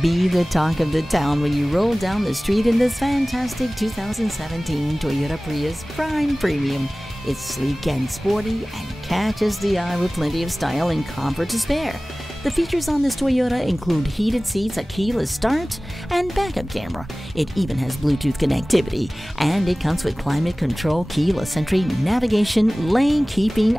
Be the talk of the town when you roll down the street in this fantastic 2017 Toyota Prius Prime Premium. It's sleek and sporty and catches the eye with plenty of style and comfort to spare. The features on this Toyota include heated seats, a keyless start, and backup camera. It even has Bluetooth connectivity, and it comes with climate control, keyless entry, navigation, lane keeping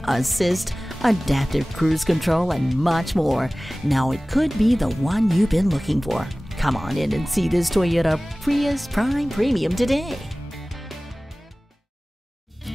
assist, adaptive cruise control, and much more. Now it could be the one you've been looking for. Come on in and see this Toyota Prius Prime Premium today.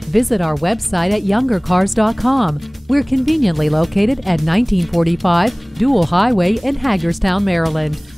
Visit our website at youngercars.com. We're conveniently located at 1945 Dual Highway in Hagerstown, Maryland.